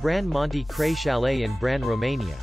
Bran Monte Crai Chalet in Bran, Romania.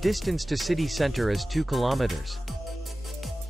Distance to city center is 2 kilometers.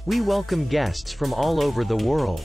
We welcome guests from all over the world.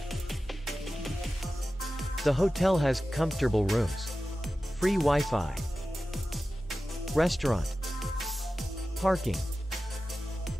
The hotel has comfortable rooms, free Wi-Fi, restaurant, parking,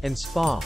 and spa.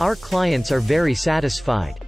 Our clients are very satisfied.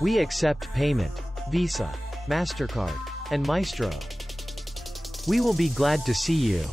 We accept payment, Visa, MasterCard, and Maestro. We will be glad to see you.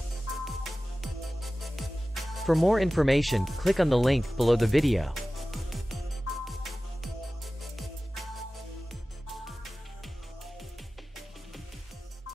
For more information, click on the link below the video.